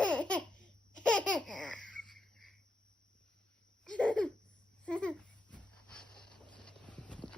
ไ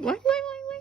ว้ไว้ไว้ไว้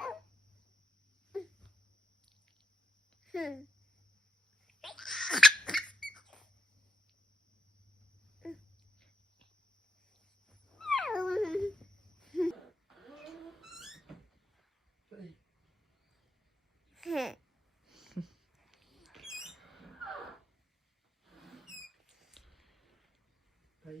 เฮ้ย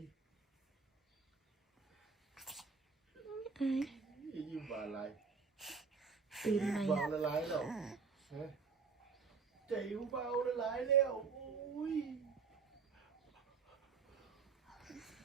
ไอ้ยิ้มบาลายตื่นไหมเบาละลายแล้วฮะใจเบาละลายแล้วโอ้ย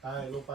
ไปลงไป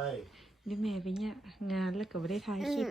เดี๋ยวแม่ไปเนี่ยงานแล้วก็ไม่ได้ถ่ายคลิป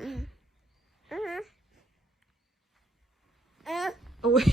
โอ้ย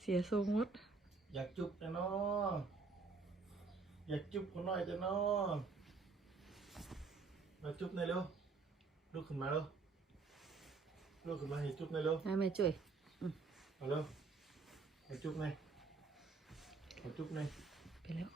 เสียทรงหมด อยากจุบนะเนาะอยากจุบคนหน่อยจะเนาะ มาจุบหน่อยเร็วลุกขึ้นมาเร็วลุกขึ้นมาให้จุบหน่อยเร็วอะแม่ช่วยเอาเร็วให้จุบหน่อยให้จุบหน่อยไปแล้ว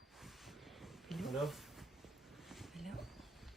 เอาเร็วไปแล้ว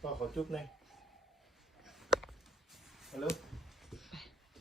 ป้าขอจุบหน่อยเอาเร็ว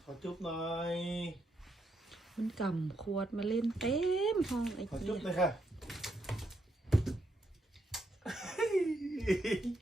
ขอจุบหน่อยมันกำขวดมาเล่นเต็มห้องไอ้ขอเจี๊จุยบหน่อยค่ะ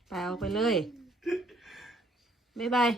ไปเอาไปเลย บ๊ายบาย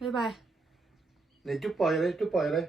บ๊ายบาย ไหนจุ๊บปล่อยเลยจุ๊บปล่อยเลย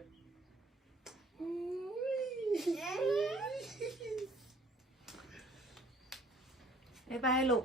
บ๊ายบายลูก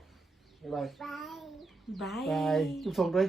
บ๊ายบาย บาย บาย จุ๊บส่งด้วย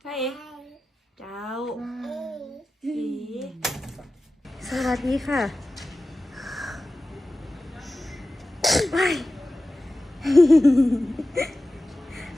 ใช่เองเจ้าสีสวัสดีค่ะ ไป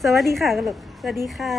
สวัสดีค่ะกันลูกสวัสดีค่ะ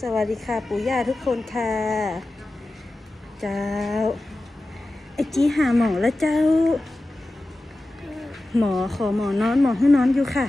สวัสดีค่ะปู่ย่าทุกคนค่ะ เจ้าไอจีหาหมอแล้วเจ้า หมอขอหมอนอนหมอให้นอนอยู่ค่ะ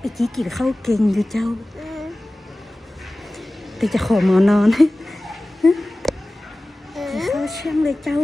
ไอจีกินข้าวเก่งอยู่เจ้า แต่จะขอหมอนอนกินข้าวเชื่องเลยเจ้า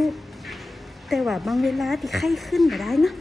แต่ว่าบางเวลาที่ไข้ขึ้นมาได้นะ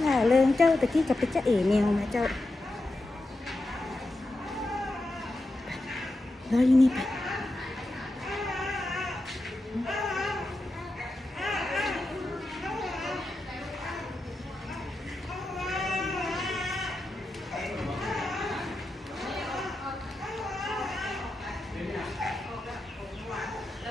อย่าเลิงเจ้าตะกี้กับไปจะเอ๋แนวมาเจ้าไปรออยู่นี่ไป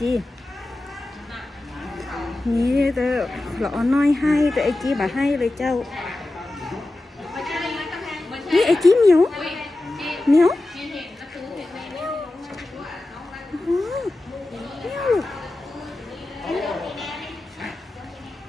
จี นี่แต่เราเอน้อยให้แต่ไอจีมาให้เลยเจ้า นี่ไอจีเหมียวเหมียวเหมียวลูก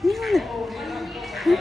เหมียวลูก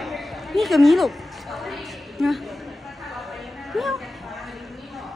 นี่กับมีลูกนะเหมียว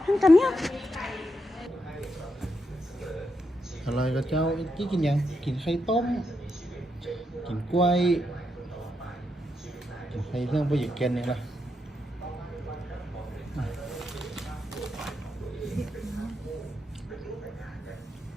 ทำกับเหมียวอะไรกับเจ้ากี้กินยังกินไข่ต้ม กินกล้วยกินไข่เครื่องไปอยู่แกนนี่ละ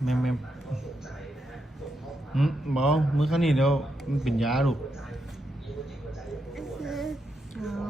แม่มแม่มอืมบอมื้อข้าวนี่เดี๋ยวมันเป็นยาลูก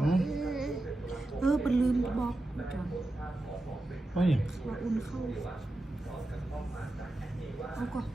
อืมเออเป็นลืมบอกจังว่าอย่างว่าอุ่นเข้า เอาก่อน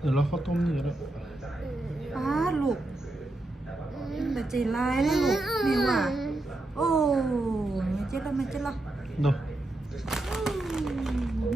เดี๋ยวเราข้าวต้มนี่ก็ได้ป้าลูกแต่ใจร้ายเลยลูกแม่ว่าโอ้ไม่เจ็บละไม่เจ็บละดู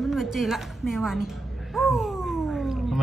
มันไม่เจ็บละแม่ว่านี่โอ้ทำไม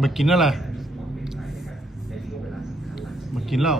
มากินอะไรมากินเหล้า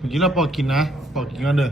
มากินเหล้าปอกกินนะปอกกินกันเด้อ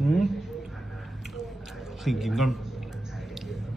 หืมหืมสิ่งกินก่อน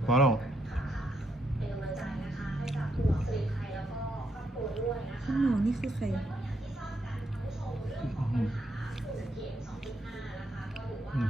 พอแล้วคุณหมอนี่คือใครอืมอืม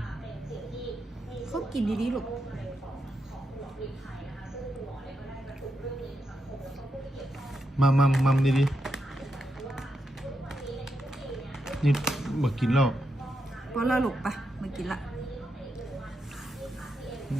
เขากินดีๆลูกมามามัมดีดีนี่บักกินแล้ว พอแล้วลูกปะมากินละ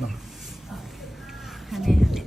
น่ะฮันเน่ฮันเน่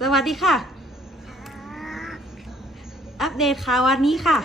สวัสดีค่ะ อัปเดตข่าววันนี้ค่ะ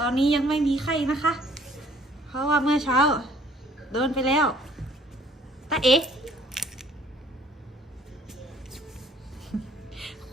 ตอนนี้ยังไม่มีไข้นะคะ เพราะว่าเมื่อเช้า โดนไปแล้วตาเอ๋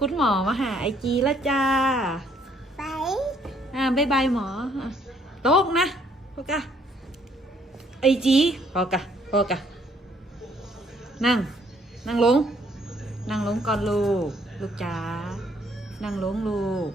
คุณหมอมาหาไอจีแล้วจ้าไปอ่าบายบายหมออะโต๊กนะพอกะไอจีพอกะพอกะนั่ง นั่งลง นั่งลงก่อนลูก ลูกจ๋านั่งลงลูก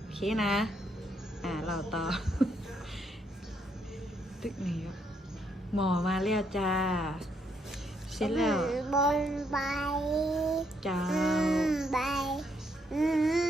โอเคนะ อ่าเราต่อตึกไหนวะหมอมาแล้วจ้าเส ร็จแล้วบนใบจ้าอืมใบอื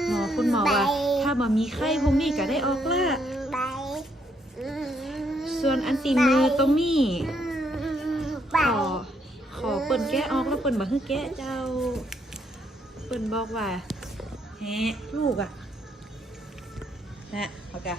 หมอคุณหมอว่าใบถ้ามามีไข้พวกนี้ก็ได้ออกละใบอืมส่วนอันตีมือตรงนี้อืมใบขอขอเปิ่นแกะออกแล้วเปิ่นมาคือแกะเจ้า เปิ่นบอกว่าแฮะลูกอะนะเอากะ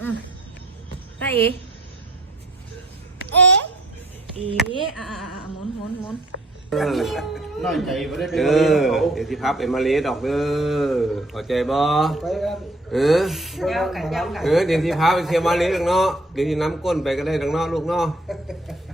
อืมตาเอ๋เอ๊ะ เอ๋อะอะอะหมุนหมุนหมุนน้อยใจไม่ได้ไปเอเรียนอเขาเดี๋ยวที่พับเอ็มมาเลดอกเด้อเข้าใจบ่เออเออเดี๋ยวที่พับไปเทียมมาเลดอกเนาะเดี๋ยวที่น้ำก้นไปก็ได้ดอกเนาะลูกเนาะ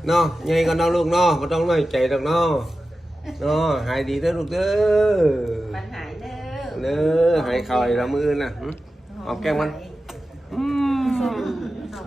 เนาะใหญ่ก็เนาะลูกเนาะบ่ต้องน้อยใจดอกเนาะเนาะหายดีเด้อลูกเด้อมันหายเด้อเด้อหายเข่าอีกละมือน่ะหึหอมแก้มมันอืม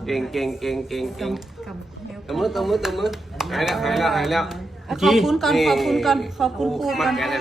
เก่งเก่งเก่งเก่งเก่งกำเดี๋ยว ตบมือตบมือตบมือหายแล้วหายแล้วหายแล้วอะขอบคุณก่อนขอบคุณก่อนขอบคุณครูมัก่อนนแก่แล้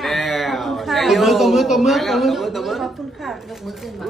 วขอบคุณค่ะได้ยู่ตบมือตบมือตบมือ หายแล้วตบมือตบมือขอบคุณค่ะ ยกมือขึ้นมา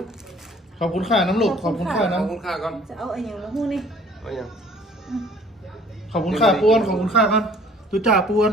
ขอบคุณค่าน้ำลูกขอบคุณค่าขอบน้ำคุณค่าก่อนจะเอาไอ้อย่างละหูนี่เอาอย่างขอบคุณค่าป้วนขอบคุณค่ากันตุจ่าป้วน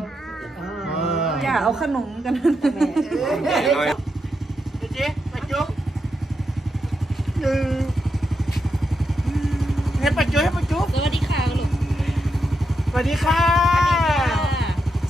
อ่าอย่าเอาขนมกันน้อยเจ๊ปัจจุบหนึ่งเฮ็ดปัจจุบเฮ็ดปัจจุบสวัสดีค่ะลูก สวัสดีค่ะ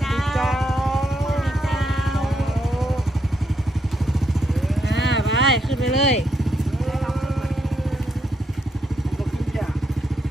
จ้าจ้าจ้าอ่าไปขึ้นไปเลย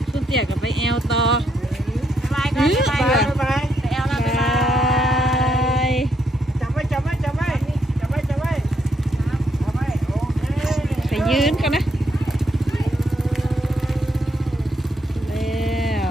ขึ้นเตียกับไปแอลต่อบายกันบายบ๊ายบายไปเอาแล้ว บาย จับไว้จับไว้จับไว้จับไว้จับไว้จับไว้โอเค ไปยืนกันนะแล้ว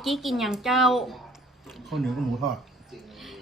ไอ้กี้กินอย่างเจ้า ข้าวเหนียวกับหมูทอด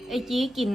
ไอ้จี้กิน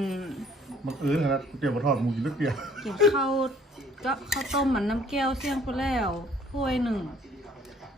มันเอิ้นขนาดก๋วยเตี๋ยวหมูทอดหมูกินเล็กเดียวกินข้าวก็ข้าวต้มมันน้ำแก้วเสี่ยงไปแล้วถ้วยหนึ่ง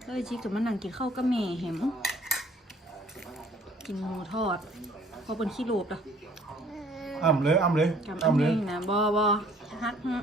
แล้วไอ้จี้กับมันนั่งกินข้าวก็แม่เห็มกินหมูทอดพอเป็นขี้โลบละอ้ำเลยอ้ำเลยกับอันอ้ำเลยนี้นะบอบอฮักฮะ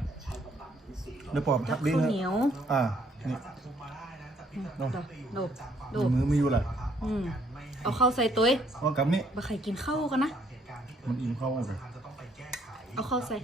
เดี๋ยวปอบกัทับกดิ้นข้าวนะเหนียวอ่านี่โดบโดบโดบมือไม่อยู่แหละอืม เอาข้าวใส่ตัวว่ากับนี่บะไข่กินข้าวกันนะ มันอิ่มเข้าไปเอาข้าวใส่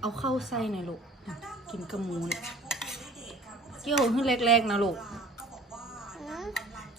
เอาข้าวใส่หน่อยลูกอะกินกับหมูเนี่ยเกี่ยวให้แรกๆนะลูก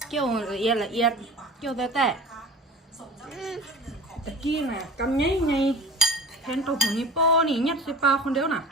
เกี่ยวละเอียดละเอียด เกี่ยวแต่แต่ตะกี้น่ะกำไงไงแทนตัวของนิโป้นี่ยัดใส่ปลาคนเดียวน่ะ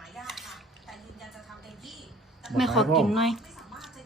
แม่ขอกินหน่อย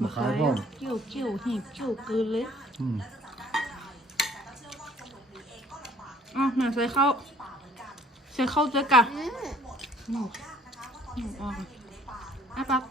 มาขายพ่อมเกี่ยวเกี่ยวหีบเกี่ยวกลืนเลย อืมอ๋อแม่ใส่ข้าวใส่ข้าวเจ๊กะอืมอืมออกอะปัก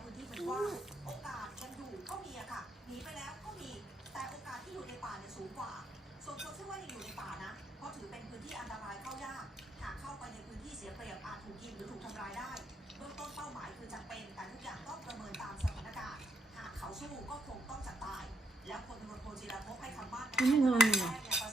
นี่เงินเหรอ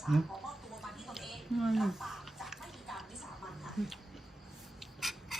อืม เงิน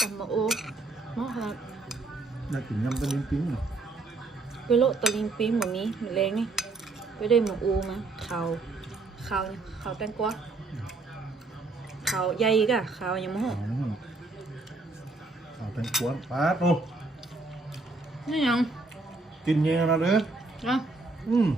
จำมาโอ้มอครับ อยา กกินยำตะลิงปิ้งเหรอไปโลตะลิงปิ้งแบบนี้หมูแรงนี่ไปได้หมูอูมาเขาเขาเนี่ยเขาแตงกวาเขาใหญ่กะเขายังไม่หกอืมเอาเป็นกวนปาดโอ้นี่ยังกินเงี้ยนะเด้ออะอืม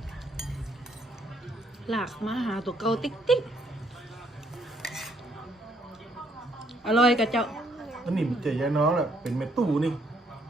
หลากมาหาตัวเกาติ๊กติ๊กอร่อยกะเจ้าอันนี้มันเจยายน้องแหละเป็นเมตู้นี่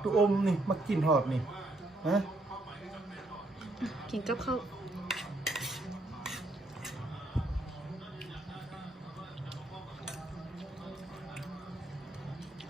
ตู้อมนี่มากินทอดนี่ฮะกินกับข้าว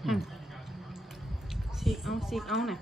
อืมซีกเอาซีกเอาน่ะ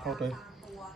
เข้าไป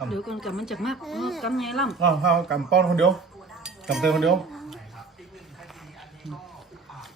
เดี๋ยวก่อนกับมันจากมากอ๋อกำไงล่ำอ้าวเอากำป้อนคนเดียวกำเตยคนเดียว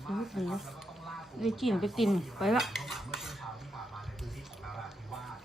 อืมอืมไอ้จีนไปตินไปละ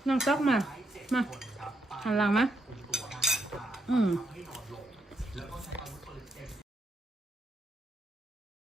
น้องซอกมา มาหันหลังมาอืม